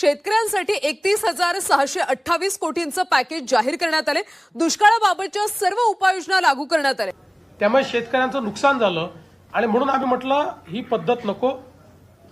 शेतकऱ्यांसाठी एकतीस हजार सहाशे अठ्ठावीस कोटींचं पॅकेज जाहीर करण्यात आले. दुष्काळाबाबतच्या सर्व उपाययोजना लागू करण्यात आल्या. त्यामुळे शेतकऱ्यांचं नुकसान झालं आणि म्हणून आम्ही म्हटलं ही पद्धत नको.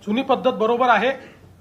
जुनी पद्धत बरोबर आहे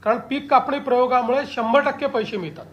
कारण पीक कापणी प्रयोगामुळे शंभर टक्के पैसे मिळतात.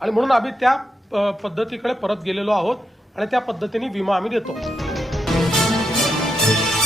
आणि म्हणून आम्ही त्या पद्धतीकडे परत गेलेलो आहोत आणि त्या पद्धतीने विमा आम्ही देतो.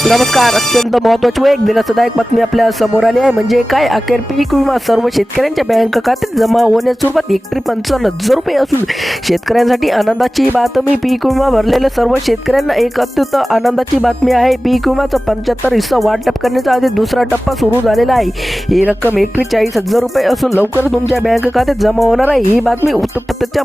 नमस्कार अत्यंत महत्वाची व एक दिलासादायक बातमी आपल्यासमोर आली आहे. म्हणजे काय? अखेर पीक विमा सर्व शेतकऱ्यांच्या बँक खात्यात जमा होण्यास सुरुवात. हेक्टरी पंचावन्न हजार रुपये असून शेतकऱ्यांसाठी आनंदाची बातमी. पीक विमा भरलेल्या सर्व शेतकऱ्यांना एक अत्यंत आनंदाची बातमी आहे. पीक विमाचा पंच्याहत्तर हिस्सा वाटप करण्याचा आधी दुसरा टप्पा सुरू झालेला आहे. ही रक्कम हेक्टरी चाळीस हजार रुपये असून लवकर तुमच्या बँक खात्यात जमा होणार आहे. ही बातमी वृत्तपत्राच्या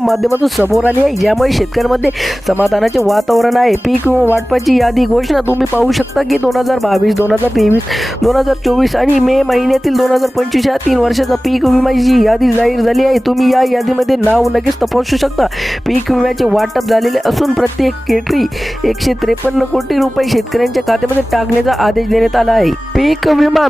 माध्यमातून समोर आली आहे. ज्यामुळे शेतकऱ्यांमध्ये समाधानाचे वातावरण आहे. पीक विमा वाटपाची यादी घोषणा तुम्ही पाहू शकता. की दोन हजार बावीस दोन हजार तेवीस दोन हजार चोवीस आणि मे महिन्यातील दोन हजार पंचवीस या तीन वर्षाचा पीक विम्याची यादी जाहीर झाली आहे तुम्ही या यादीमध्ये नाव लगेच तपासू शकता. पीक विम्याचे वाटप झालेले असून प्रत्येक केटरी एकशे त्रेपन्न कोटी रुपये शेतकऱ्यांच्या खात्यामध्ये टाकण्याचा आदेश देण्यात आला आहे. पीक विमा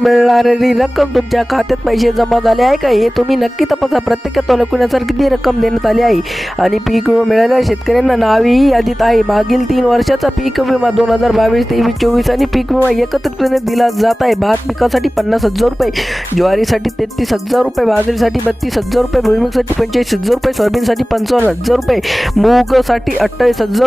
मिळणारी रक्कम तुमच्या खात्यात पैसे जमा झाले आहे का हे तुम्ही नक्की तपासा. प्रत्येक तालुक्यानुसार किती रक्कम देण्यात आली आहे. आणि पीक विमा मिळालेल्या शेतकऱ्यांना नावेही यादीत आहे. मागील तीन वर्षाचा पीक विमा दोन हजार बावीस तेवीस चोवीस आणि पीक विमा एकत्रितपणे दिला जात आहे. भात पिकासाठी पन्नास हजार रुपये ज्वारीसाठी तेहतीस हजार रुपये बाजरीसाठी बत्तीस हजार रुपये भुईमुगसाठी पंचेचाळीस हजार रुपये सोयाबीनसाठी पंचावन्न हजार रुपये मूगसाठी अठ्ठावीस हजार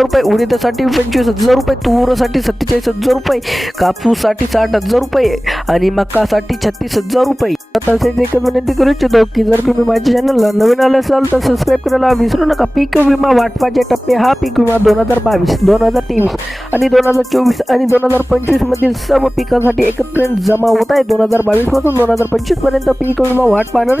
रुपये उडीदसाठी पंचवीस हजार रुपये तूरसाठी सत्तेचाळीस हजार रुपये कापूससाठी साठ हजार रुपये आणि मक्कासाठी छत्तीस हजार रुपये. तसेच एकच विनंती करू इच्छितो की जर तुम्ही माझ्या चॅनलला नवीन आले असाल तर सबस्क्राईब करायला विसरू नका. पीक विमा वाटपाचे टप्पे हा पीक विमा दोन हजार बावीस दोन हजार तेवीस आणि दोन हजार चोवीस आणि दोन हजार पंचवीस मधील सर्व पिकांसाठी एकत्र जमा होत आहे. दोन हजार बावीसपासून दोन हजार पंचवीसपर्यंत पीक विमा वाट पाहणार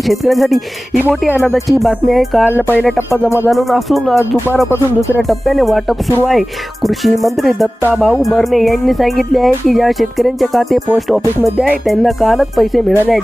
शेतकऱ्यांसाठी. ही मोठी आनंदाची बातमी आहे. काल पहिला टप्पा जमा झाला असून आज दुपारपासून दुसऱ्या टप्प्याने वाटप सुरू आहे. कृषी मंत्री दत्ता भाऊ भरणे यांनी सांगितले आहे की ज्या शेतकऱ्यांचे खाते पोस्ट ऑफिसमध्ये आहे त्यांना कालच पैसे मिळाले आहेत.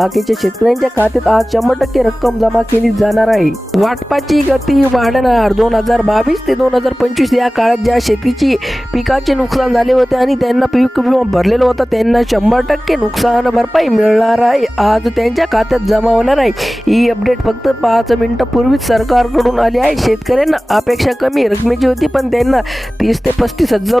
बाकीच्या शेतकऱ्यांच्या खात्यात आज शंभर टक्के रक्कम जमा केली जाणार आहे. वाटपाची गती वाढणार. दोन हजार बावीस ते दोन हजार पंचवीस या काळात ज्या शेतीची पिकाचे नुकसान झाले होते आणि त्यांना पीक विमा भरलेला होता त्यांना शंभर टक्के नुकसान भरपाई मिळणार आहे. आज त्यांच्या खात्यात जमा होणार आहे. ही अपडेट फक्त पाच मिनिटं पूर्वीच सरकारकडून आली आहे. शेतकऱ्यांना अपेक्षा कमी रकमेची होती पण त्यांना तीस ते पस्तीस हजार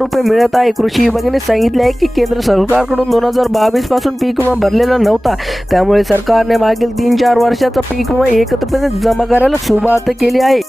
रुपये मिळत आहे. कृषी विभागाने सांगितले आहे की केंद्र सरकारकडून दोन हजार बावीसपासून पीक विमा भरलेला नव्हता. त्यामुळे सरकारने मागील तीन चार वर्षाचा पीक विमा एकत्रपणे जमा करायला सुरुवात केली आहे.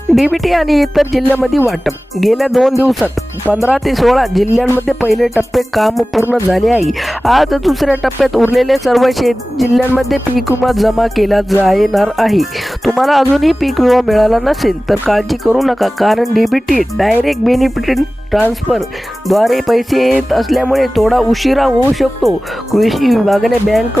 डीबीटी आणि इतर जिल्ह्यामध्ये वाटप. गेल्या दोन दिवसात पंधरा ते सोळा जिल्ह्यांमध्ये पहिले टप्पे काम पूर्ण झाले आहे. आज दुसऱ्या टप्प्यात उरलेले सर्व शेत जिल्ह्यांमध्ये पीक विमा जमा केला जाणार आहे. तुम्हाला अजूनही पीक विमा मिळाला नसेल तर काळजी करू नका कारण डीबीटी डायरेक्ट बेनिफिट ट्रान्स्फरद्वारे पैसे येत असल्यामुळे थोडा उशिरा होऊ शकतो. कृषी विभागाने बँक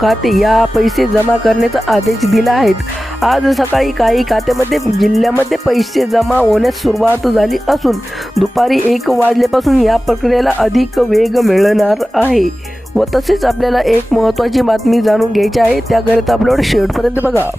खाते या पैसे जमा करण्याचा आदेश दिला आहेत आज सकाळी काही खात्यामध्ये जिल्ह्यामध्ये पैसे जमा होण्यास सुरुवात झाली असून दुपारी एक वाजल्यापासून या प्रक्रियेला अधिक वेग मिळणार आहे. व तसेच आपल्याला एक महत्त्वाची बातमी जाणून घ्यायची आहे. त्याकरिता आपल्याला शेवटपर्यंत बघा.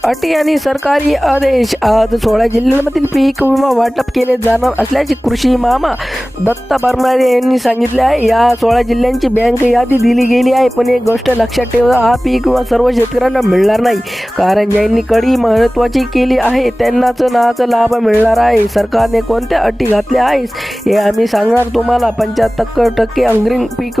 अटी आणि सरकारी आदेश आज सोळा जिल्ह्यांमधील पीक विमा वाटप केले जाणार असल्याचे कृषी मामा दत्ता बर्मारे यांनी सांगितले आहे. या सोळा जिल्ह्यांची बँक यादी दिली गेली आहे पण एक गोष्ट लक्षात ठेवा हा पीक विमा सर्व शेतकऱ्यांना मिळणार नाही. कारण ज्यांनी कडी महत्त्वाची केली आहे त्यांनाच नाच लाभ मिळणार आहे. सरकारने कोणत्या अटी घातल्या आहेत हे आम्ही सांगणार तुम्हाला. पंच्याहत्तर टक्के अंग्रिम पीक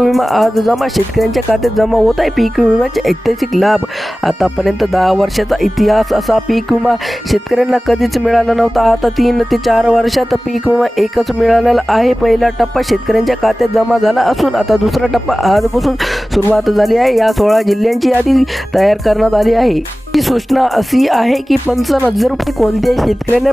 विमा आज जमा शेतकऱ्यांच्या खात्यात जमा होत आहे. पीक विम्याचे ऐतिहासिक लाभ आतापर्यंत दहा वर्षाचा इतिहास असा पीक विमा शेतकऱ्यांना कधीच मिळाला नव्हता. आता तीन ते चार वर्षात पीक विमा एकच मिळालेला आहे. पहिला टप्पा शेतकऱ्यांच्या खात्यात जमा झाला असून आता दुसरा टप्पा आजपासून सुरुवात झाली आहे. या सोळा जिल्ह्यांची यादी तयार करण्यात आली आहे. ही सूचना अशी आहे की पंचावन्न हजार रुपये कोणत्याही शेतकऱ्यांना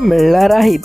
मिळणार आहेत.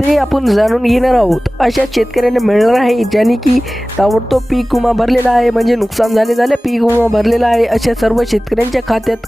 ते आपण जाणून घेणार आहोत. अशा शेतकऱ्यांना मिळणार आहे ज्याने की ताबडतोब पीक विमा भरलेला आहे म्हणजे नुकसान झाले झाले पीक विमा भरलेला आहे. अशा सर्व शेतकऱ्यांच्या खात्यात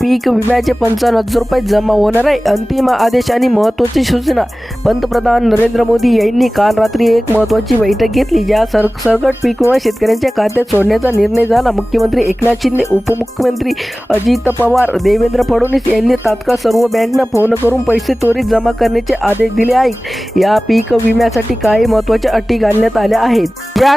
पीक विम्याचे पंचावन्न हजार रुपये जमा होणार आहे. अंतिम आदेश आणि महत्त्वाची सूचना. पंतप्रधान नरेंद्र मोदी यांनी काल रात्री एक महत्त्वाची बैठक घेतली ज्या सर सरकट पीक विमा शेतकऱ्यांच्या खात्यात सोडण्याचा निर्णय झाला. मुख्यमंत्री एकनाथ शिंदे उपमुख्यमंत्री अजित पवार देवेंद्र फडणवीस यांनी तात्काळ सर्व बँकना फोन करून पैसे त्वरित जमा करण्याचे आदेश दिले आहे. आहेत या पीक विम्यासाठी काही महत्त्वाच्या अटी घालण्यात आल्या आहेत. ज्या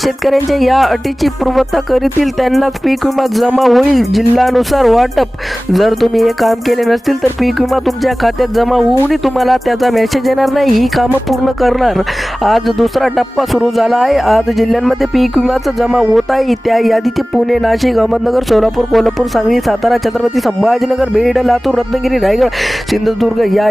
शेतकऱ्यांच्या या अटीची पूर्वता करीतील त्यांनाच पीक विमा जमा होईल. जिल्ह्यानुसार वाटप. जर तुम्ही हे काम केले नसतील तर पीक विमा तुमच्या खात्यात जमा होऊनही तुम्हाला त्याचा मेसेज येणार नाही. ही कामं पूर्ण करणार. आज दुसरा टप्पा सुरू झाला आहे. आज जिल्ह्यांमध्ये पीक विमाचं जमा होत आहे. त्या यादीचे पुणे नाशिक अहमदनगर सोलापूर कोल्हापूर सांगली सातारा छत्रपती संभाजीनगर बीड लातूर रत्नागिरी रायगड सिंधुदुर्ग या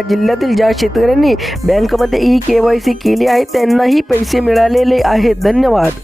जिल्ह्यातील ज्या शेतकऱ्यांनी बँकमध्ये ई के वाय सी केली आहे त्यांनाही पैसे मिळालेले आहेत. धन्यवाद.